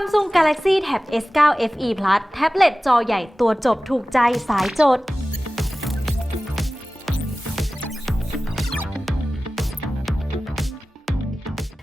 Samsung Galaxy Tab S9 FE Plus แท็บเล็ตจอใหญ่ตัวจบถูกใจสายจด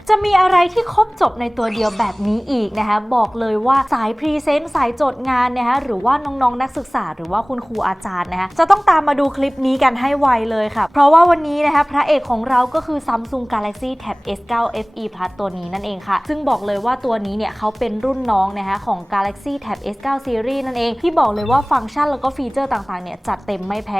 จะมีอะไรที่ครบจบในตัวเดียวแบบนี้อีกนะคะบอกเลยว่าสายพรีเซนต์สายจดงานนะคะหรือว่าน้องๆนักศึกษา หรือว่าคุณครูอาจารย์นะคะจะต้องตามมาดูคลิปนี้กันให้ไวเลยค่ะ เพราะว่าวันนี้นะคะพระเอกของเราก็คือ Samsung Galaxy Tab S9 FE Plus ตัวนี้นั่นเองค่ะ ซึ่งบอกเลยว่าตัวนี้เนี่ยเขาเป็นรุ่นน้องนะคะของ Galaxy Tab S9 Series นั่นเองที่บอกเลยว่าฟังก์ชันแล้วก็ฟีเจอร์ต่างๆเนี่ยจัดเต็มไม่แพ้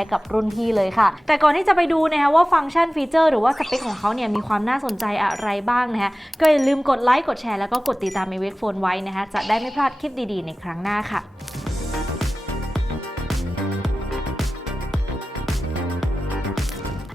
กับรุ่นพี่เลยค่ะ แต่ก่อนที่จะไปดูนะคะว่าฟังก์ชันฟีเจอร์ หรือว่าสเปคของเขาเนี่ยมีความน่าสนใจอะไรบ้างนะคะก็อย่าลืมกดไลค์กดแชร์แล้วก็กดติดตามในเวกโฟนไว้นะคะจะได้ไม่พลาดคลิปดีๆ ในครั้งหน้าค่ะ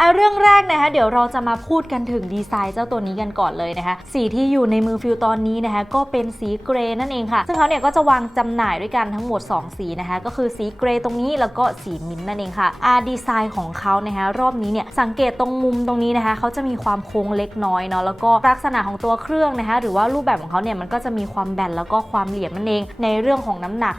อะเรื่องแรกนะคะเดี๋ยวเราจะมาพูดกันถึงดีไซน์เจ้าตัวนี้กันก่อนเลยนะคะ สีที่อยู่ในมือฟิลตอนนี้นะคะก็เป็นสีเกรย์นั่นเองค่ะ ซึ่งเขาเนี่ยก็จะวางจำหน่ายด้วยกันทั้งหมด 2 สีนะคะ ก็คือสีเกรย์ตรงนี้แล้วก็สีมิ้นท์นั่นเองค่ะอาดีไซน์ของเขานะคะรอบนี้เนี่ยสังเกตตรงมุมตรงนี้นะคะเขาจะมีความโค้งเล็กน้อยเนาะแล้วก็ลักษณะของตัวเครื่องนะคะหรือว่ารูปแบบของเขาเนี่ยมันก็จะมีความแบนแล้วก็ความเหลี่ยมนั่นเอง ในเรื่องของน้ำหนัก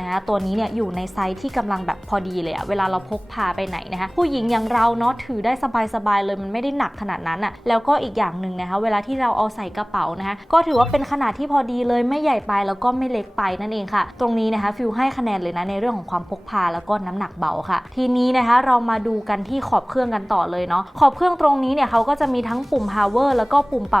นะคะตัวนี้เนี่ยอยู่ในไซส์ที่กำลังแบบพอดีเลยอะเวลาเราพกพาไปไหนนะคะผู้หญิงอย่างเราเนาะถือได้สบายๆเลยมันไม่ได้หนักขนาดนั้นอะแล้วก็อีกอย่างหนึ่งนะคะเวลาที่เราเอาใส่กระเป๋านะคะก็ถือว่าเป็นขนาดที่พอดีเลยไม่ใหญ่ไปแล้วก็ไม่เล็กไปนั่นเองค่ะ ตรงนี้นะคะฟิลให้คะแนนเลยนะในเรื่องของความพกพาแล้วก็น้ำหนักเบาค่ะ ทีนี้นะคะเรามาดูกันที่ขอบเครื่องกันต่อเลยเนาะขอบเครื่องตรงนี้เนี่ยเขาก็จะมีทั้งปุ่ม power แล้วก็ปุ่มปรั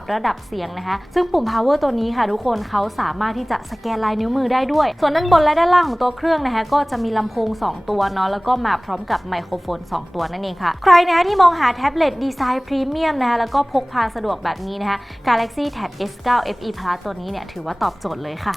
บระดับเสียงนะคะ ซึ่งปุ่ม power ตัวนี้ค่ะ ทุกคนเขาสามารถที่จะสแกนลายนิ้วมือได้ด้วย ส่วนด้านบนและด้านล่างของตัวเครื่องนะคะก็จะมีลำโพง 2 ตัวเนาะแล้วก็มาพร้อมกับไมโครโฟน 2 ตัวนั่นเองค่ะ ใครนะคะที่มองหาแท็บเล็ตดีไซน์พรีเมียมนะคะแล้วก็พกพาสะดวกแบบนี้นะคะ Galaxy Tab S9 FE Plus ตัวนี้เนี่ยถือว่าตอบโจทย์เลยค่ะ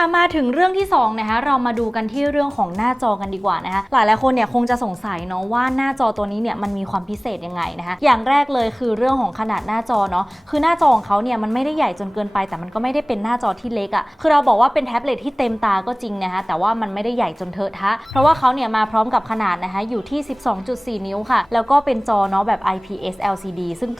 อามาถึงเรื่องที่2นะคะเรามาดูกันที่เรื่องของหน้าจอกันดีกว่านะคะหลายหลายคนเนี่ยคงจะสงสัยเนาะว่าหน้าจอตัวนี้เนี่ยมันมีความพิเศษยังไงนะคะอย่างแรกเลยคือเรื่องของขนาดหน้าจอเนาะคือหน้าจอของเขาเนี่ยมันไม่ได้ใหญ่จนเกินไป แต่มันก็ไม่ได้เป็นหน้าจอที่เล็กอะ่ะคือเราบอกว่าเป็นแท็บเล็ตที่เต็มตาก็จริงนะคะแต่ว่ามันไม่ได้ใหญ่จนเทอะทะ เพราะว่าเขาเนี่ยมาพร้อมกับขนาดนะคะอยู่ที่ 12.4 นิ้วค่ะ แล้วก็เป็นจอเนาะแบบ IPS LCD ซึ่ง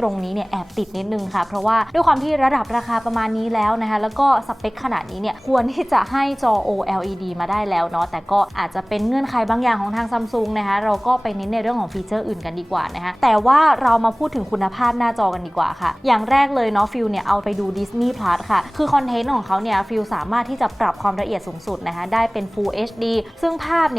ตรงนี้เนี่ยแอบติดนิดนึงค่ะ เพราะว่าด้วยความที่ระดับราคาประมาณนี้แล้วนะคะแล้วก็สเปคขนาดนี้เนี่ยควรที่จะให้จอ OLED มาได้แล้วเนาะแต่ก็อาจจะเป็นเงื่อนไขบางอย่างของทางซัมซุงนะคะเราก็ไปเน้นในเรื่องของฟีเจอร์อื่นกันดีกว่านะคะแต่ว่าเรามาพูดถึงคุณภาพหน้าจอกันดีกว่าค่ะ อย่างแรกเลยเนาะฟิลเนี่ยเอาไปดู Disney Plus ค่ะ คือคอนเทนต์ของเขาเนี่ยฟิลสามารถที่จะปรับความละเอียดสูงสุดนะคะได้เป็น Full HD ซึ่งภาพเ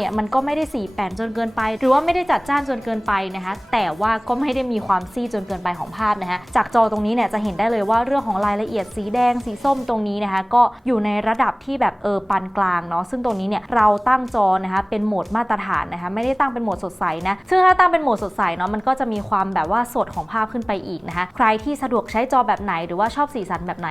นี่ยมันก็ไม่ได้สีแปนจนเกินไป หรือว่าไม่ได้จัดจ้านจนเกินไปนะคะแต่ว่าก็ไม่ได้มีความซีจนเกินไปของภาพนะคะจากจอตรงนี้เนี่ยจะเห็นได้เลยว่าเรื่องของรายละเอียดสีแดงสีส้มตรงนี้นะคะก็อยู่ในระดับที่แบบเออปานกลางเนาะซึ่งตรงนี้เนี่ยเราตั้งจอนะคะเป็นโหมดมาตรฐานนะคะไม่ได้ตั้งเป็นโหมดสดใสนะซึ่งถ้าตั้งเป็นโหมดสดใสเนาะมันก็จะมีความแบบว่าสดของภาพขึ้นไปอีกนะคะใครที่สะดวกใช้จอแบบไหนหรือว่าชอบสีสันแบบไหน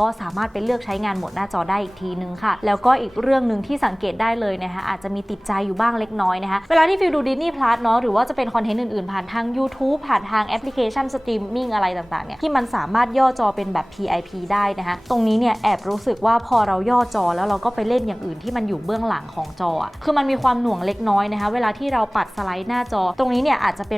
ก็สามารถไปเลือกใช้งานโหมดหน้าจอได้อีกทีนึงค่ะ แล้วก็อีกเรื่องหนึ่งที่สังเกตได้เลยนะคะอาจจะมีติดใจอยู่บ้างเล็กน้อยนะคะเวลาที่ฟิลดูดิสนีย์พลัสเนาะหรือว่าจะเป็นคอนเทนต์อื่นๆผ่านทาง YouTube ผ่านทางแอปพลิเคชันสตรีมมิ่งอะไรต่างๆเนี่ยที่มันสามารถย่อจอเป็นแบบ PIP ได้นะคะตรงนี้เนี่ยแอบรู้สึกว่าพอเราย่อจอแล้วเราก็ไปเล่นอย่างอื่นที่มันอยู่เบื้องหลังของจอ คือมันมีความหน่วงเล็กน้อยนะคะ เวลาที่เราปัดสไลด์หน้าจอ ตรงนี้เนี่ยอาจจะเป็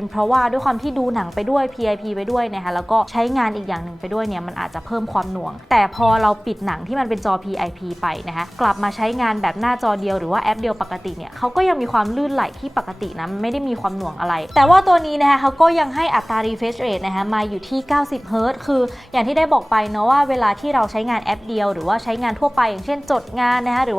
นเพราะว่าด้วยความที่ดูหนังไปด้วย PIP ไปด้วยนะคะแล้วก็ใช้งานอีกอย่างหนึ่งไปด้วยเนี่ยมันอาจจะเพิ่มความหน่วง แต่พอเราปิดหนังที่มันเป็นจอ PIP ไปนะคะกลับมาใช้งานแบบหน้าจอเดียวหรือว่าแอปเดียวปกติเนี่ยเขาก็ยังมีความลื่นไหลที่ปกตินะไม่ได้มีความหน่วงอะไร แต่ว่าตัวนี้นะคะเขาก็ยังให้อัตรา refresh rate นะคะมาอยู่ที่ 90เฮิร์ตคืออย่างที่ได้บอกไปเนาะว่าเวลาที่เราใช้งานแอปเดียว หรือว่าใช้งานทั่วไปอย่างเช่นจดงานนะคะหรือ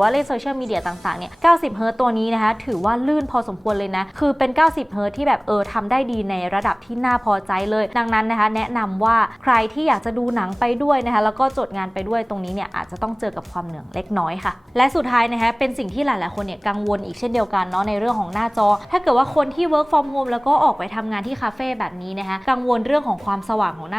ว่าเล่นโซเชียลมีเดียต่างๆเนี่ย 90 เฮิร์ตตัวนี้นะคะถือว่าลื่นพอสมควรเลยนะ คือเป็น 90 เฮิร์ตที่แบบเออทำได้ดีในระดับที่น่าพอใจเลย ดังนั้นนะคะแนะนำว่าใครที่อยากจะดูหนังไปด้วยนะคะแล้วก็จดงานไปด้วยตรงนี้เนี่ยอาจจะต้องเจอกับความเหนื่อยเล็กน้อยค่ะ และสุดท้ายนะคะเป็นสิ่งที่หลายๆคนเนี่ยกังวลอีกเช่นเดียวกันเนาะในเรื่องของหน้าจอ ถ้าเกิดว่าคนที่ work from home แล้วก็ออกไปทำงานที่คาเฟ่แบบนี้นะคะกังวลเรื่องของความสว่างของหน้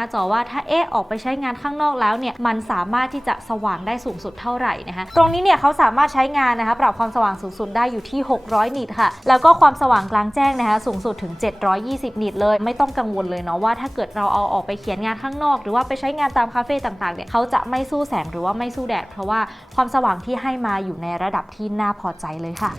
าจอว่าถ้าเอ๊ะออกไปใช้งานข้างนอกแล้วเนี่ยมันสามารถที่จะสว่างได้สูงสุดเท่าไหร่นะคะตรงนี้เนี่ยเขาสามารถใช้งานนะคะปรับความสว่างสูงสุดได้อยู่ที่ 600 นิตค่ะ แล้วก็ความสว่างกลางแจ้งนะคะสูงสุดถึง 720 นิตเลย ไม่ต้องกังวลเลยเนาะว่าถ้าเกิดเราเอาออกไปเขียนงานข้างนอก หรือว่าไปใช้งานตามคาเฟ่ต่างๆเนี่ยเขาจะไม่สู้แสงหรือว่าไม่สู้แดด เพราะว่าความสว่างที่ให้มาอยู่ในระดับที่น่าพอใจเลยค่ะ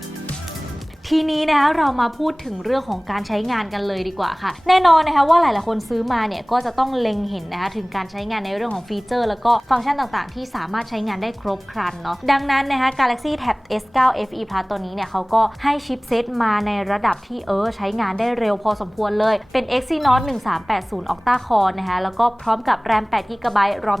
ทีนี้นะคะเรามาพูดถึงเรื่องของการใช้งานกันเลยดีกว่าค่ะ แน่นอนนะคะว่าหลาย ๆ คนซื้อมาเนี่ยก็จะต้องเล็งเห็นนะคะถึงการใช้งานในเรื่องของฟีเจอร์ แล้วก็ฟังก์ชันต่าง ๆ ที่สามารถใช้งานได้ครบครันเนาะดังนั้นนะคะ Galaxy Tab S9 FE Plus ตัวนี้เนี่ยเขาก็ให้ชิปเซตมาในระดับที่เออใช้งานได้เร็วพอสมควรเลย เป็น Exynos 1380 Octa Core นะคะแล้วก็พร้อมกับ RAM 8 GB ROM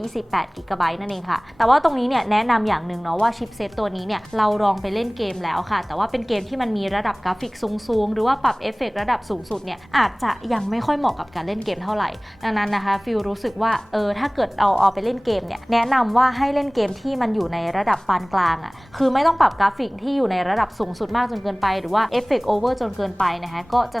128 GB นั่นเองค่ะ แต่ว่าตรงนี้เนี่ยแนะนำอย่างหนึ่งเนาะว่าชิปเซตตัวนี้เนี่ยเราลองไปเล่นเกมแล้วค่ะ แต่ว่าเป็นเกมที่มันมีระดับกราฟิกสูงๆ หรือว่าปรับเอฟเฟกต์ระดับสูงสุดเนี่ยอาจจะยังไม่ค่อยเหมาะกับการเล่นเกมเท่าไหร่ ดังนั้นนะคะฟิลรู้สึกว่าเออถ้าเกิดเอาเอาไปเล่นเกมเนี่ยแนะนำว่าให้เล่นเกมที่มันอยู่ในระดับปานกลางอะ่ะคือไม่ต้องปรับกราฟิกที่อยู่ในระดับสูงสุดมากจนเกินไป หรือว่าเอฟเฟกต์โอเวอร์จนเกินไปนะคะก็จะ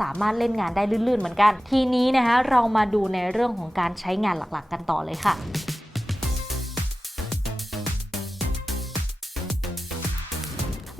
สามารถเล่นงานได้ลื่นๆเหมือนกัน ทีนี้นะคะเรามาดูในเรื่องของการใช้งานหลักๆ กันต่อเลยค่ะ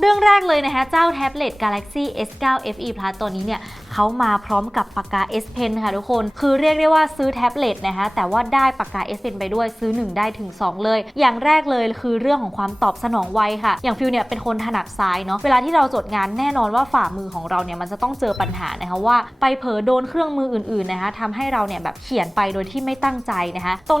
เรื่องแรกเลยนะคะเจ้าแท็บเล็ต Galaxy S9 FE Plus ตัวนี้เนี่ย เขามาพร้อมกับปากกา S Pen ค่ะทุกคน คือเรียกได้ว่าซื้อแท็บเล็ตนะคะแต่ว่าได้ปากกา S Pen ไปด้วยซื้อ 1 ได้ถึง 2 เลย อย่างแรกเลยคือเรื่องของความตอบสนองไวค่ะ อย่างฟิวเนี่ยเป็นคนถนัดซ้ายเนาะเวลาที่เราจดงานแน่นอนว่าฝ่ามือของเราเนี่ยมันจะต้องเจอปัญหานะคะว่าไปเผลอโดนเครื่องมืออื่นๆนะคะทำให้เราเนี่ยแบบเขียนไปโดยที่ไม่ตั้งใจนะคะตรง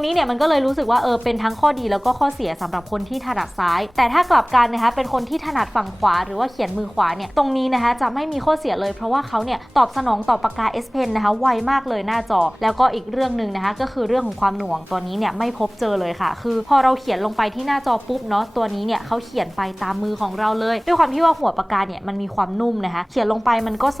นี้เนี่ยมันก็เลยรู้สึกว่าเออเป็นทั้งข้อดีแล้วก็ข้อเสียสำหรับคนที่ถนัดซ้าย แต่ถ้ากลับกันนะคะเป็นคนที่ถนัดฝั่งขวา หรือว่าเขียนมือขวาเนี่ยตรงนี้นะคะจะไม่มีข้อเสียเลยเพราะว่าเขาเนี่ยตอบสนองต่อปากกา S Pen นะคะไวมากเลยหน้าจอ แล้วก็อีกเรื่องหนึ่งนะคะ ก็คือเรื่องของความหน่วงตัวนี้เนี่ยไม่พบเจอเลยค่ะ คือพอเราเขียนลงไปที่หน้าจอปุ๊บเนาะตัวนี้เนี่ยเขาเขียนไปตามมือของเราเลย ด้วยความที่ว่าหัวปากกาเนี่ยมันมีความนุ่มนะคะเขียนลงไปมันก็ส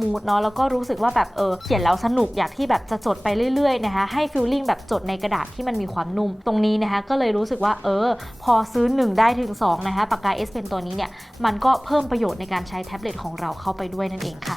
มูทเนาะแล้วก็รู้สึกว่าแบบเออเขียนแล้วสนุกอยากที่แบบจะจดไปเรื่อยๆนะคะให้ฟีลลิ่งแบบจดในกระดาษที่มันมีความนุ่ม ตรงนี้นะคะก็เลยรู้สึกว่าเออ พอซื้อ 1 ได้ถึง2นะคะปากกา S Pen ตัวนี้เนี่ยมันก็เพิ่มประโยชน์ในการใช้แท็บเล็ตของเราเข้าไปด้วยนั่นเองค่ะ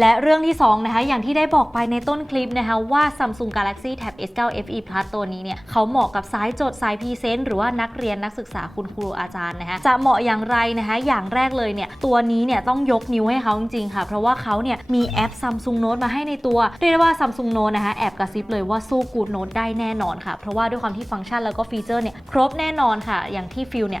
และเรื่องที่ 2 นะคะ อย่างที่ได้บอกไปในต้นคลิปนะคะว่า Samsung Galaxy Tab S9 FE Plus ตัวนี้เนี่ยเขาเหมาะกับสายจดสายพรีเซนต์หรือว่านักเรียนนักศึกษาคุณครูอาจารย์นะคะจะเหมาะอย่างไรนะคะอย่างแรกเลยเนี่ยตัวนี้เนี่ยต้องยกนิ้วให้เขาจริงๆค่ะ เพราะว่าเขาเนี่ยมีแอป Samsung Note มาให้ในตัวเรียกได้ว่า Samsung Note นะคะแอบกระซิบเลยว่าสู้ Good Note ได้แน่นอนค่ะ เพราะว่าด้วยความที่ฟังก์ชันแล้วก็ฟีเจอร์เนี่ยครบแน่นอนค่ะ อย่างที่ฟิลเนี่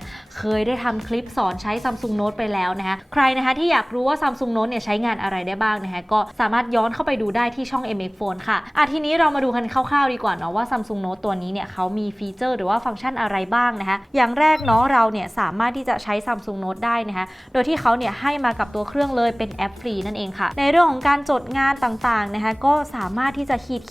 ยเคยได้ทำคลิปสอนใช้ Samsung Note ไปแล้วนะคะใครนะคะที่อยากรู้ว่า Samsung Note เนี่ยใช้งานอะไรได้บ้างนะคะก็สามารถย้อนเข้าไปดูได้ที่ช่อง MX Phone ค่ะอะทีนี้เรามาดูกันคร่าวๆดีกว่าเนาะว่า Samsung Note ตัวนี้เนี่ยเขามีฟีเจอร์หรือว่าฟังก์ชันอะไรบ้างนะคะอย่างแรกเนาะเราเนี่ยสามารถที่จะใช้ Samsung Note ได้นะคะโดยที่เขาเนี่ยให้มากับตัวเครื่องเลยเป็นแอปฟรีนั่นเองค่ะ ในเรื่องของการจดงานต่างๆนะคะก็สามารถที่จะขีดเ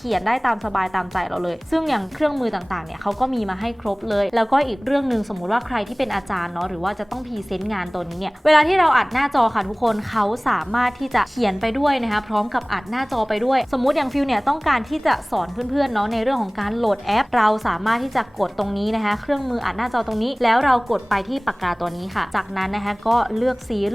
ขียนได้ตามสบายตามใจเราเลย ซึ่งอย่างเครื่องมือต่างๆเนี่ยเขาก็มีมาให้ครบเลย แล้วก็อีกเรื่องหนึ่งสมมุติว่าใครที่เป็นอาจารย์เนาะหรือว่าจะต้องพรีเซนต์งานตัวนี้เนี่ยเวลาที่เราอัดหน้าจอค่ะทุกคนเขาสามารถที่จะเขียนไปด้วยนะคะพร้อมกับอัดหน้าจอไปด้วย สมมุติอย่างฟิลเนี่ยต้องการที่จะสอนเพื่อนๆเนาะในเรื่องของการโหลดแอป เราสามารถที่จะกดตรงนี้นะคะ เครื่องมืออัดหน้าจอตรงนี้ แล้วเรากดไปที่ปากกาตัวนี้ค่ะ จากนั้นนะคะก็เลือกสีเ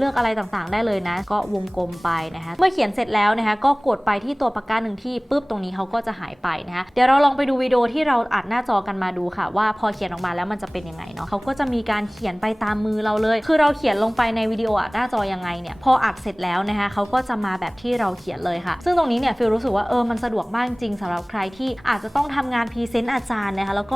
ลือกอะไรต่างๆ ได้เลยนะ ก็วงกลมไปนะคะเมื่อเขียนเสร็จแล้วนะคะก็กดไปที่ตัวปากกาหนึ่งที่ปุ๊บตรงนี้เขาก็จะหายไปนะคะเดี๋ยวเราลองไปดูวิดีโอที่เราอัดหน้าจอกันมาดูค่ะ ว่าพอเขียนออกมาแล้วมันจะเป็นยังไงเนาะเขาก็จะมีการเขียนไปตามมือเราเลย คือเราเขียนลงไปในวิดีโออัดหน้าจอยังไงเนี่ยพออัดเสร็จแล้วนะคะเขาก็จะมาแบบที่เราเขียนเลยค่ะ ซึ่งตรงนี้เนี่ยฟิลรู้สึกว่าเออมันสะดวกมากจริงสำหรับใครที่อาจจะต้องทำงานพรีเซนต์อาจารย์นะคะแล้วก็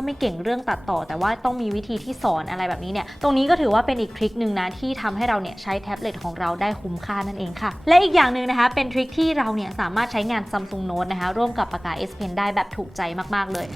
ไม่เก่งเรื่องตัดต่อ แต่ว่าต้องมีวิธีที่สอนอะไรแบบนี้เนี่ยตรงนี้ก็ถือว่าเป็นอีกทริคหนึ่งนะที่ทำให้เราเนี่ยใช้แท็บเล็ตของเราได้คุ้มค่านั่นเองค่ะ และอีกอย่างหนึ่งนะคะเป็นทริคที่เราเนี่ยสามารถใช้งาน Samsung Note นะคะร่วมกับปากกา S Pen ได้แบบถูกใจมากๆเลย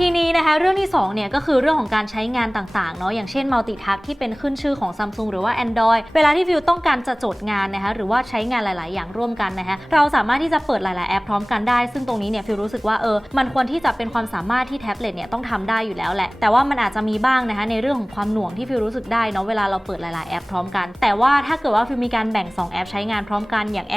ทีนี้นะคะเรื่องที่2เนี่ยก็คือเรื่องของการใช้งานต่างๆเนาะอย่างเช่นมัลติทั s k ที่เป็นขึ้นชื่อของ Samsung หรือว่า Android เวลาที่ฟิวต้องการจะจดงานนะคะหรือว่าใช้งานหลาย ๆ อย่างร่วมกันนะคะเราสามารถที่จะเปิดหลาย ๆ แอปพร้อมกันได้ ซึ่งตรงนี้เนี่ยฟิวรู้สึกว่าเออมันควรที่จะเป็นความสามารถที่แท็บเล็ตเนี่ยต้องทำได้อยู่แล้วแหละ แต่ว่ามันอาจจะมีบ้างนะคะในเรื่องของความหน่วงที่ฟิวรู้สึกได้เนาะเวลาเราเปิดหลาย ๆ แอปพร้อมกัน แต่ว่าถ้าเกิดว่าฟิวมีการแบ่ง 2 แอปใช้งานพร้อมกันอย่างแอ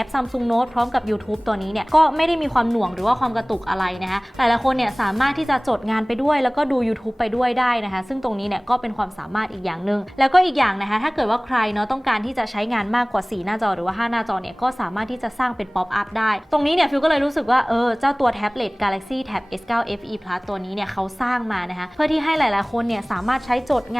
ป Samsung Note พร้อมกับ YouTube ตัวนี้เนี่ยก็ไม่ได้มีความหน่วงหรือว่าความกระตุกอะไรนะคะหลายๆคนเนี่ยสามารถที่จะจดงานไปด้วย แล้วก็ดู YouTube ไปด้วยได้นะคะ ซึ่งตรงนี้เนี่ยก็เป็นความสามารถอีกอย่างหนึ่งแล้วก็อีกอย่างนะคะ ถ้าเกิดว่าใครเนาะต้องการที่จะใช้งานมากกว่า 4 หน้าจอหรือว่า 5 หน้าจอเนี่ยก็สามารถที่จะสร้างเป็นป๊อปอัพได้ ตรงนี้เนี่ยฟิวก็เลยรู้สึกว่าเออเจ้าตัวแท็บเล็ต Galaxy Tab S9 FE Plus ตัวนี้เนี่ยเขาสร้างมานะคะเพื่อที่ให้หลาย ๆ คนเนี่ยสามารถใช้จดง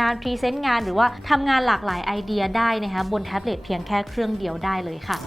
านพรีเซนต์งาน หรือว่าทำงานหลากหลายไอเดียได้นะคะบนแท็บเล็ตเพียงแค่เครื่องเดียวได้เลยค่ะ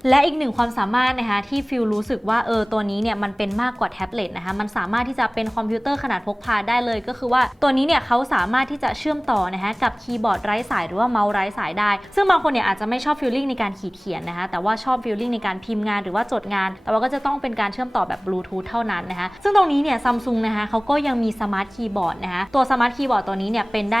และอีกหนึ่งความสามารถนะคะที่ฟิลรู้สึกว่าเออตัวนี้เนี่ยมันเป็นมากกว่าแท็บเล็ตนะคะมันสามารถที่จะเป็นคอมพิวเตอร์ขนาดพกพาได้เลย ก็คือว่าตัวนี้เนี่ยเขาสามารถที่จะเชื่อมต่อนะคะกับคีย์บอร์ดไร้สายหรือว่าเมาส์ไร้สายได้ ซึ่งบางคนเนี่ยอาจจะไม่ชอบฟีลลิ่งในการขีดเขียนนะคะแต่ว่าชอบฟีลลิ่งในการพิมพ์งานหรือว่าจดงาน แต่ว่าก็จะต้องเป็นการเชื่อมต่อแบบบลูทูธเท่านั้นนะคะซึ่งตรงนี้เนี่ยซัมซุงนะคะเขาก็ยังมีสมาร์ทคีย์บอร์ดนะคะตัวสมาร์ทคีย์บอร์ดตัวนี้เนี่ยเป็นได้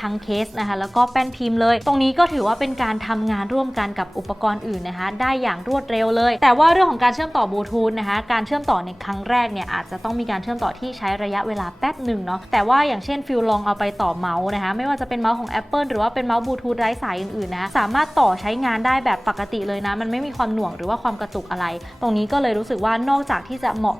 ทั้งเคสนะคะแล้วก็แป้นพิมพ์เลย ตรงนี้ก็ถือว่าเป็นการทำงานร่วมกันกับอุปกรณ์อื่นนะคะได้อย่างรวดเร็วเลย แต่ว่าเรื่องของการเชื่อมต่อบลูทูธนะคะ การเชื่อมต่อในครั้งแรกเนี่ยอาจจะต้องมีการเชื่อมต่อที่ใช้ระยะเวลาแป๊บหนึ่งเนาะ แต่ว่าอย่างเช่นฟิลลองเอาไปต่อเมาส์นะคะ ไม่ว่าจะเป็นเมาส์ของ Apple หรือว่าเป็นเมาส์บลูทูธไร้สายอื่นๆนะ สามารถต่อใช้งานได้แบบปกติเลยนะ มันไม่มีความหน่วงหรือว่าความกระตุกอะไร ตรงนี้ก็เลยรู้สึกว่านอกจากที่จะเหมาะ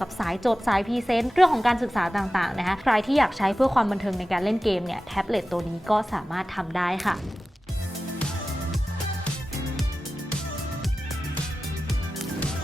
กับสายจดสายพรีเซนต์เรื่องของการศึกษาต่างๆนะคะ ใครที่อยากใช้เพื่อความบันเทิงในการเล่นเกมเนี่ยแท็บเล็ตตัวนี้ก็สามารถทำได้ค่ะ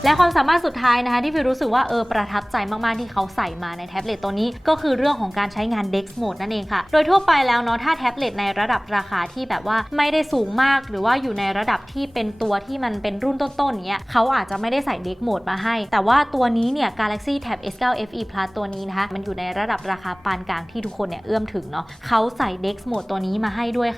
และความสามารถสุดท้ายนะคะที่ฟิวรู้สึกว่าเออประทับใจมากๆที่เขาใส่มาในแท็บเล็ตตัวนี้ ก็คือเรื่องของการใช้งาน Dex Mode นั่นเองค่ะ โดยทั่วไปแล้วเนาะถ้าแท็บเล็ตในระดับราคาที่แบบว่าไม่ได้สูงมาก หรือว่าอยู่ในระดับที่เป็นตัวที่มันเป็นรุ่นต้นๆเนี้ยเขาอาจจะไม่ได้ใส่ Dex Mode มาให้ แต่ว่าตัวนี้เนี่ย Galaxy Tab S9 FE Plus ตัวนี้นะคะมันอยู่ในระดับราคาปานกลางที่ทุกคนเนี่ยเอื้อมถึงเนาะเขาใส่ Dex Mode ตัวนี้มาให้ด้วย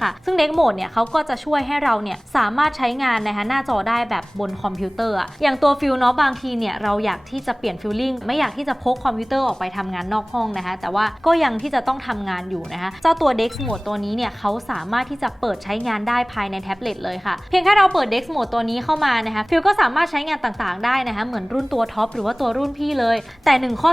ค่ะ ซึ่ง Dex Mode เนี่ยเขาก็จะช่วยให้เราเนี่ยสามารถใช้งานนะคะหน้าจอได้แบบบนคอมพิวเตอร์อะอย่างตัวฟิลเนาะบางทีเนี่ยเราอยากที่จะเปลี่ยนฟิลลิ่งไม่อยากที่จะพกคอมพิวเตอร์ออกไปทำงานนอกห้องนะคะ แต่ว่าก็ยังที่จะต้องทำงานอยู่นะคะ เจ้าตัว Dex Mode ตัวนี้เนี่ยเขาสามารถที่จะเปิดใช้งานได้ภายในแท็บเล็ตเลยค่ะ เพียงแค่เราเปิด Dex Mode ตัวนี้เข้ามานะคะฟิลก็สามารถใช้งานต่างๆ ได้นะคะ เหมือนรุ่นตัวท็อปหรือว่าตัวรุ่นพี่เลย แต่หนึ่งข้อ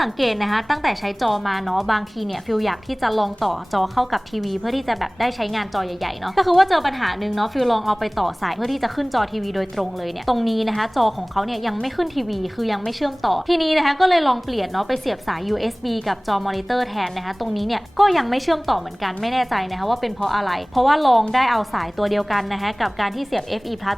สังเกตนะคะ ตั้งแต่ใช้จอมาเนาะบางทีเนี่ยฟิลอยากที่จะลองต่อจอเข้ากับทีวี เพื่อที่จะแบบได้ใช้งานจอใหญ่ๆเนาะก็คือว่าเจอปัญหาหนึ่งเนาะฟิลลองเอาไปต่อสายเพื่อที่จะขึ้นจอทีวีโดยตรงเลยเนี่ยตรงนี้นะคะจอของเขาเนี่ยยังไม่ขึ้นทีวี คือยังไม่เชื่อมต่อ ทีนี้นะคะก็เลยลองเปลี่ยนเนาะไปเสียบสาย USB กับจอมอนิเตอร์แทนนะคะตรงนี้เนี่ยก็ยังไม่เชื่อมต่อเหมือนกันไม่แน่ใจนะคะว่าเป็นเพราะอะไร เพราะว่าลองได้เอาสายตัวเดียวกันนะคะกับการที่เสียบ FE Plus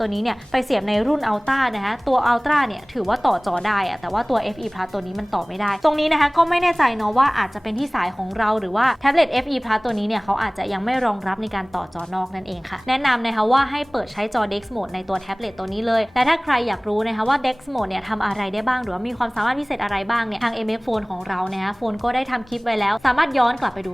ตัวนี้เนี่ยไปเสียบในรุ่น Ultra นะคะตัว Ultra เนี่ยถือว่าต่อจอได้อะแต่ว่าตัว FE Plus ตัวนี้มันต่อไม่ได้ ตรงนี้นะคะก็ไม่แน่ใจเนาะว่าอาจจะเป็นที่สายของเราหรือว่าแท็บเล็ต FE Plus ตัวนี้เนี่ยเขาอาจจะยังไม่รองรับในการต่อจอนอกนั่นเองค่ะ แนะนำนะคะว่าให้เปิดใช้จอ Dex Mode ในตัวแท็บเล็ตตัวนี้เลยและถ้าใครอยากรู้นะคะว่า Dex Mode เนี่ยทำอะไรได้บ้างหรือว่ามีความสามารถพิเศษอะไรบ้างเนี่ยทาง MF Phone ของเรานะฮะโฟนก็ได้ทำคลิปไว้แล้ว สามารถย้อนกลับไปดู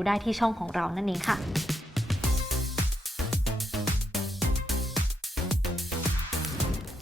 ได้ที่ช่องของเรานั่นเองค่ะ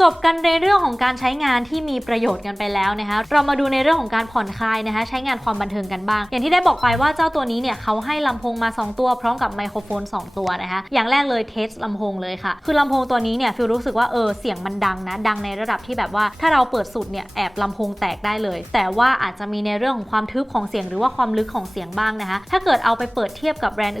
จบกันในเรื่องของการใช้งานที่มีประโยชน์กันไปแล้วนะคะเรามาดูในเรื่องของการผ่อนคลายนะคะใช้งานความบันเทิงกันบ้าง อย่างที่ได้บอกไปว่าเจ้าตัวนี้เนี่ยเขาให้ลำโพงมา 2 ตัว พร้อมกับไมโครโฟน 2 ตัวนะคะอย่างแรกเลยเทสลำโพงเลยค่ะคือลำโพงตัวนี้เนี่ยฟิลรู้สึกว่าเออเสียงมันดังนะดังในระดับที่แบบว่าถ้าเราเปิดสุดเนี่ยแอบลำโพงแตกได้เลย แต่ว่าอาจจะมีในเรื่องของความทึบของเสียงหรือว่าความลึกของเสียงบ้างนะคะ ถ้าเกิดเอาไปเปิดเทียบกับแบรนด์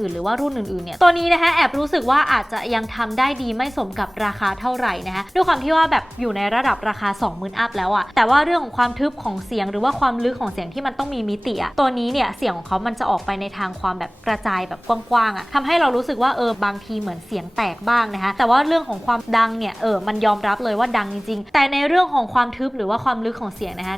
อื่นหรือว่ารุ่นอื่นๆเนี่ยตัวนี้นะคะแอบรู้สึกว่าอาจจะยังทำได้ดีไม่สมกับราคาเท่าไหร่นะคะด้วยความที่ว่าแบบอยู่ในระดับราคา 20,000อัพแล้วอะแต่ว่าเรื่องของความทึบของเสียงหรือว่าความลึกของเสียงที่มันต้องมีมิติอะตัวนี้เนี่ยเสียงของเขามันจะออกไปในทางความแบบกระจายแบบกว้างๆอะทำให้เรารู้สึกว่าเออบางทีเหมือนเสียงแตกบ้างนะคะแต่ว่าเรื่องของความดังเนี่ยเออมันยอมรับเลยว่าดังจริงๆ แต่ในเรื่องของความทึบหรือว่าความลึกของเสียงนะคะ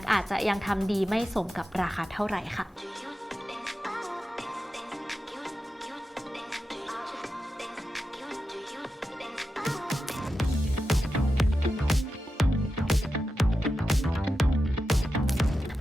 อาจจะยังทำดีไม่สมกับราคาเท่าไหร่ค่ะ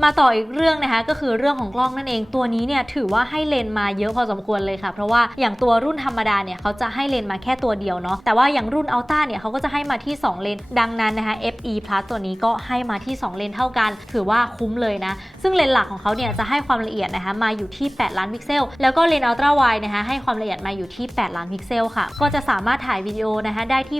มาต่ออีกเรื่องนะคะก็คือเรื่องของกล้องนั่นเองตัวนี้เนี่ยถือว่าให้เลนมาเยอะพอสมควรเลยค่ะ เพราะว่าอย่างตัวรุ่นธรรมดาเนี่ยเขาจะให้เลนมาแค่ตัวเดียวเนาะแต่ว่าอย่างรุ่นอัลต้าเนี่ยเขาก็จะให้มาที่ 2 เลน ดังนั้นนะคะ FE Plus ตัวนี้ก็ให้มาที่ 2 เลนเท่ากัน ถือว่าคุ้มเลยนะ ซึ่งเลนหลักของเขาเนี่ยจะให้ความละเอียดนะคะมาอยู่ที่ 8 ล้านพิกเซล แล้วก็เลนอัลตร้าไวนะคะให้ความละเอียดมาอยู่ที่ 8 ล้านพิกเซลค่ะ ก็จะสามารถถ่ายวิดีโอนะคะได้ที่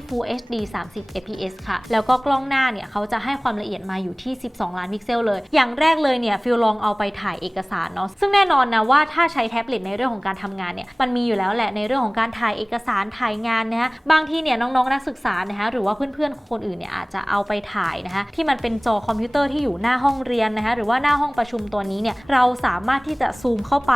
Full HD 30 fps ค่ะ แล้วก็กล้องหน้าเนี่ยเขาจะให้ความละเอียดมาอยู่ที่ 12 ล้านพิกเซลเลย อย่างแรกเลยเนี่ยฟิลลองเอาไปถ่ายเอกสารเนาะซึ่งแน่นอนนะว่าถ้าใช้แท็บเล็ตในเรื่องของการทำงานเนี่ยมันมีอยู่แล้วแหละในเรื่องของการถ่ายเอกสารถ่ายงานนะฮะบางทีเนี่ยน้องๆนักศึกษานะคะหรือว่าเพื่อนๆคนอื่นเนี่ยอาจจะเอาไปถ่ายนะคะที่มันเป็นจอคอมพิวเตอร์ที่อยู่หน้าห้องเรียนนะคะหรือว่าหน้าห้องประชุมตัวนี้เนี่ยเราสามารถที่จะซูมเข้าไป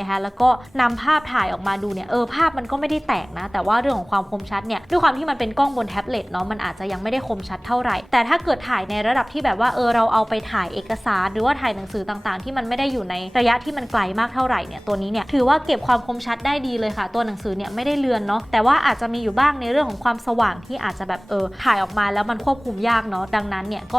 นะคะแล้วก็นำภาพถ่ายออกมาดูเนี่ยเออภาพมันก็ไม่ได้แตกนะ แต่ว่าเรื่องของความคมชัดเนี่ยด้วยความที่มันเป็นกล้องบนแท็บเล็ตเนาะมันอาจจะยังไม่ได้คมชัดเท่าไหร่ แต่ถ้าเกิดถ่ายในระดับที่แบบว่าเออเราเอาไปถ่ายเอกสาร หรือว่าถ่ายหนังสือต่างๆ ที่มันไม่ได้อยู่ในระยะที่มันไกลมากเท่าไหร่เนี่ยตัวนี้เนี่ยถือว่าเก็บความคมชัดได้ดีเลยค่ะ ตัวหนังสือเนี่ยไม่ได้เลือนเนาะแต่ว่าอาจจะมีอยู่บ้างในเรื่องของความสว่างที่อาจจะแบบเออถ่ายออกมาแล้วมันควบคุมยากเนาะดังนั้นเนี่ยก็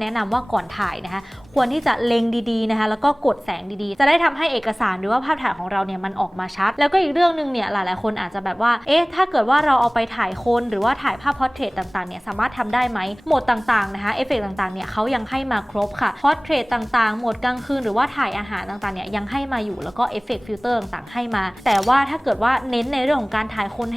แนะนำว่าก่อนถ่ายนะคะควรที่จะเล็งดีๆนะคะแล้วก็กดแสงดีๆ จะได้ทำให้เอกสารหรือว่าภาพถ่ายของเราเนี่ยมันออกมาชัด แล้วก็อีกเรื่องหนึ่งเนี่ยหลายๆคนอาจจะแบบว่าเอ๊ะถ้าเกิดว่าเราเอาไปถ่ายคนหรือว่าถ่ายภาพพอร์เทรตต่างๆเนี่ยสามารถทำได้ไหมโหมดต่างๆนะคะเอฟเฟกต่างๆเนี่ยเขายังให้มาครบค่ะพอร์เทรตต่างๆโหมดกลางคืนหรือว่าถ่ายอาหารต่างๆเนี่ยยังให้มาอยู่แล้วก็เอฟเฟกต์ฟิลเตอร์ต่างๆให้มา แต่ว่าถ้าเกิดว่าเน้นในเรื่องของการถ่ายคนใ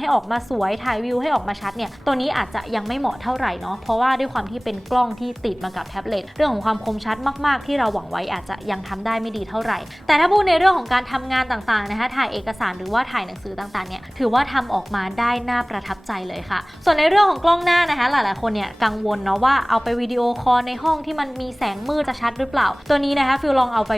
ห้ออกมาสวยถ่ายวิวให้ออกมาชัดเนี่ยตัวนี้อาจจะยังไม่เหมาะเท่าไหร่เนาะเพราะว่าด้วยความที่เป็นกล้องที่ติดมากับแท็บเล็ตเรื่องของความคมชัดมาก ๆ ที่เราหวังไว้อาจจะยังทำได้ไม่ดีเท่าไหร่ แต่ถ้าพูดในเรื่องของการทำงานต่างๆนะคะถ่ายเอกสารหรือว่าถ่ายหนังสือต่างๆเนี่ยถือว่าทำออกมาได้น่าประทับใจเลยค่ะ ส่วนในเรื่องของกล้องหน้านะคะหลายๆคนเนี่ยกังวลเนาะว่าเอาไปวิดีโอคอลในห้องที่มันมีแสงมืดจะชัดหรือเปล่า ตัวนี้นะคะฟิลลองเอาไป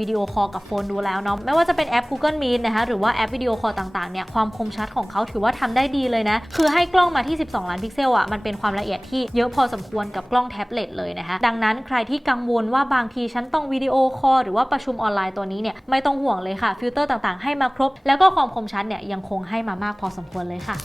วิดีโอคอลกับโฟนดูแล้วเนาะไม่ว่าจะเป็นแอป Google Meet นะคะหรือว่าแอปวิดีโอคอลต่างๆเนี่ยความคมชัดของเขาถือว่าทำได้ดีเลยนะ คือให้กล้องมาที่ 12 ล้านพิกเซลอะมันเป็นความละเอียดที่เยอะพอสมควรกับกล้องแท็บเล็ตเลยนะคะดังนั้นใครที่กังวลว่าบางทีฉันต้องวิดีโอคอลหรือว่าประชุมออนไลน์ตัวนี้เนี่ยไม่ต้องห่วงเลยค่ะฟิลเตอร์ต่างๆ ให้มาครบ แล้วก็ความคมชัดเนี่ยยังคงให้มามากพอสมควรเลยค่ะ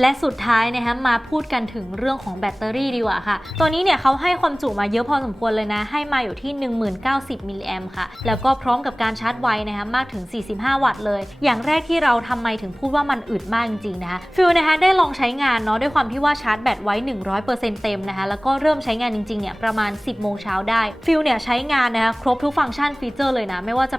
และสุดท้ายนะคะมาพูดกันถึงเรื่องของแบตเตอรี่ดีกว่าค่ะ ตัวนี้เนี่ยเขาให้ความจุมาเยอะพอสมควรเลยนะ ให้มาอยู่ที่ 1090มิลลิแอมค่ะ แล้วก็พร้อมกับการชาร์จไวนะคะมากถึง 45 วัตต์เลย อย่างแรกที่เราทำไมถึงพูดว่ามันอึดมากจริงๆนะคะฟิลนะคะได้ลองใช้งานเนาะด้วยความที่ว่าชาร์จแบตไว้ 100%เต็มนะคะ แล้วก็เริ่มใช้งานจริงๆเนี่ยประมาณ 10 โมงเช้าได้ฟิลเนี่ยใช้งานนะคะครบทุกฟังก์ชันฟีเจอร์เลยนะ ไม่ว่าจะ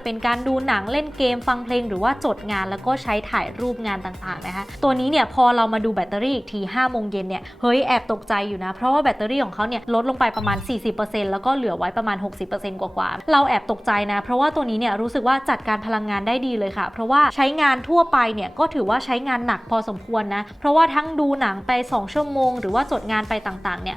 เป็นการดูหนังเล่นเกมฟังเพลง หรือว่าจดงานแล้วก็ใช้ถ่ายรูปงานต่างๆนะคะตัวนี้เนี่ยพอเรามาดููแบตเตอรี่อีกที5โมงเย็นเนี่ยเฮ้ยแอบตกใจอยู่นะ เพราะว่าแบตเตอรี่ของเขาเนี่ยลดลงไปประมาณ 40%แล้วก็เหลือไว้ประมาณ 60%กว่าๆเราแอบตกใจนะ เพราะว่าตัวนี้เนี่ยรู้สึกว่าจัดการพลังงานได้ดีเลยค่ะ เพราะว่าใช้งานทั่วไปเนี่ยก็ถือว่าใช้งานหนักพอสมควรนะเพราะว่าทั้งดูหนังไป 2 ชั่วโมง หรือว่าจดงานไปต่างๆเนี่ย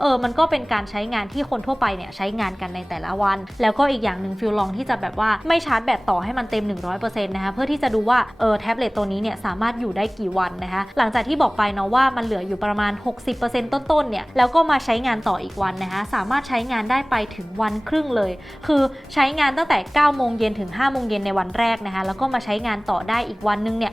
เออมันก็เป็นการใช้งานที่คนทั่วไปเนี่ยใช้งานกันในแต่ละวัน แล้วก็อีกอย่างหนึ่งฟิลลองที่จะแบบว่าไม่ชาร์จแบตต่อให้มันเต็ม 100%นะคะเพื่อที่จะดูว่าเออแท็บเล็ตตัวนี้เนี่ยสามารถอยู่ได้กี่วันนะคะหลังจากที่บอกไปเนาะว่ามันเหลืออยู่ประมาณ 60%ต้นๆเนี่ยแล้วก็มาใช้งานต่ออีกวันนะคะสามารถใช้งานได้ไปถึงวันครึ่งเลย คือใช้งานตั้งแต่9โมงเย็นถึง5โมงเย็นในวันแรกนะคะแล้วก็มาใช้งานต่อได้อีกวันนึงเนี่ย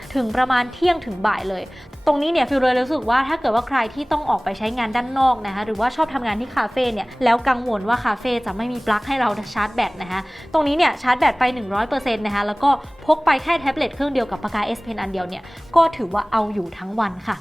ถึงประมาณเที่ยงถึงบ่ายเลย ตรงนี้เนี่ยฟิลเลยรู้สึกว่าถ้าเกิดว่าใครที่ต้องออกไปใช้งานด้านนอกนะคะหรือว่าชอบทำงานที่คาเฟ่เนี่ยแล้วกังวลว่าคาเฟ่จะไม่มีปลั๊กให้เราชาร์จแบตนะคะตรงนี้เนี่ยชาร์จแบตไป 100%นะคะแล้วก็พกไปแค่แท็บเล็ตเครื่องเดียวกับปากกา S Pen อันเดียวเนี่ยก็ถือว่าเอาอยู่ทั้งวันค่ะ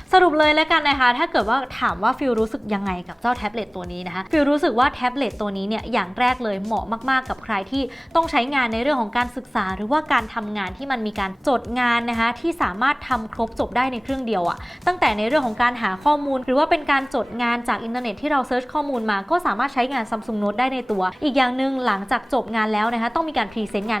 สรุปเลยแล้วกันนะคะ ถ้าเกิดว่าถามว่าฟิลรู้สึกยังไงกับเจ้าแท็บเล็ตตัวนี้นะคะ ฟิลรู้สึกว่าแท็บเล็ตตัวนี้เนี่ย อย่างแรกเลยเหมาะมาก ๆ กับใครที่ต้องใช้งานในเรื่องของการศึกษา หรือว่าการทำงานที่มันมีการจดงานนะคะ ที่สามารถทำครบจบได้ในเครื่องเดียวอะตั้งแต่ในเรื่องของการหาข้อมูล หรือว่าเป็นการจดงานจากอินเทอร์เน็ตที่เราเซิร์ชข้อมูลมา ก็สามารถใช้งาน Samsung Note ได้ในตัว อีกอย่างหนึ่งหลังจากจบงานแล้วนะคะ ต้องมีการพรีเซนต์งาน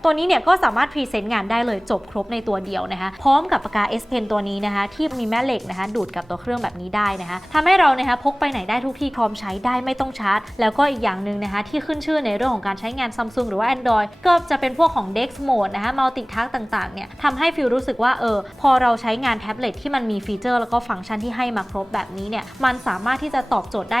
ตัวนี้เนี่ยก็สามารถพรีเซนต์งานได้เลยจบครบในตัวเดียวนะคะ พร้อมกับปากกา S Pen ตัวนี้นะคะ ที่มีแม่เหล็กนะคะ ดูดกับตัวเครื่องแบบนี้ได้นะคะทำให้เรานะคะพกไปไหนได้ทุกที่พร้อมใช้ได้ไม่ต้องชาร์จ แล้วก็อีกอย่างหนึ่งนะคะที่ขึ้นชื่อในเรื่องของการใช้งาน Samsung หรือว่า Android ก็จะเป็นพวกของ Dex Mode นะคะ Multitask ต่างๆเนี่ยทำให้ฟิลรู้สึกว่าเออพอเราใช้งานแท็บเล็ตที่มันมีฟีเจอร์แล้วก็ฟังก์ชันที่ให้มาครบแบบนี้เนี่ยมันสามารถที่จะตอบโจทย์ได้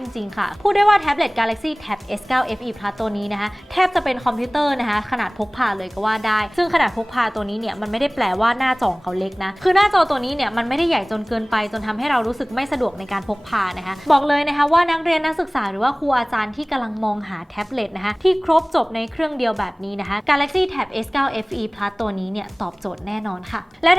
จริงๆค่ะ พูดได้ว่าแท็บเล็ต Galaxy Tab S9 FE Plus ตัวนี้นะคะแทบจะเป็นคอมพิวเตอร์นะคะขนาดพกพาเลยก็ว่าได้ ซึ่งขนาดพกพาตัวนี้เนี่ยมันไม่ได้แปลว่าหน้าจอของเขาเล็กนะคือหน้าจอตัวนี้เนี่ยมันไม่ได้ใหญ่จนเกินไปจนทำให้เรารู้สึกไม่สะดวกในการพกพานะคะ บอกเลยนะคะว่านักเรียนนักศึกษาหรือว่าครูอาจารย์ที่กำลังมองหาแท็บเล็ตนะคะที่ครบจบในเครื่องเดียวแบบนี้นะคะ Galaxy Tab S9 FE Plus ตัวนี้เนี่ยตอบโจทย์แน่นอนค่ะ และ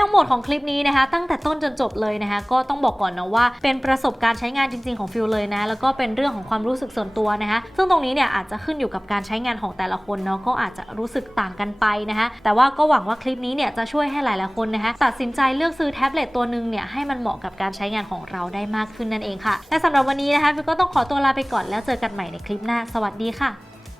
ทั้งหมดของคลิปนี้นะคะ ตั้งแต่ต้นจนจบเลยนะคะ ก็ต้องบอกก่อนนะว่า เป็นประสบการณ์ใช้งานจริง ๆของฟิลเลยนะ แล้วก็เป็นเรื่องของความรู้สึกส่วนตัวนะคะ ซึ่งตรงนี้เนี่ยอาจจะขึ้นอยู่กับการใช้งานของแต่ละคนเนาะก็อาจจะรู้สึกต่างกันไปนะคะ แต่ว่าก็หวังว่าคลิปนี้เนี่ยจะช่วยให้หลายๆคนนะคะตัดสินใจเลือกซื้อแท็บเล็ตตัวหนึ่งเนี่ยให้มันเหมาะกับการใช้งานของเราได้มากขึ้นนั่นเองค่ะ และสำหรับวันนี้นะคะฟิวก็ต้องขอตัวลาไปก่อนแล้วเจอกันใหม่ในคลิปหน้า สวัสดีค่ะ